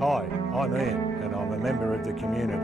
Hi, I'm Ian and I'm a member of the community.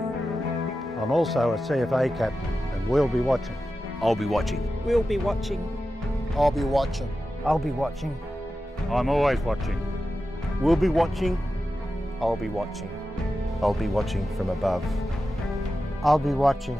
I'm also a CFA captain and we'll be watching. I'll be watching. We'll be watching. I'll be watching. I'll be watching. I'm always watching. We'll be watching. I'll be watching. I'll be watching from above. I'll be watching.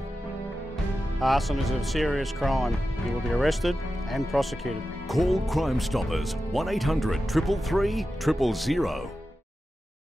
Arson is a serious crime. He will be arrested and prosecuted. Call Crime Stoppers 1 333 000.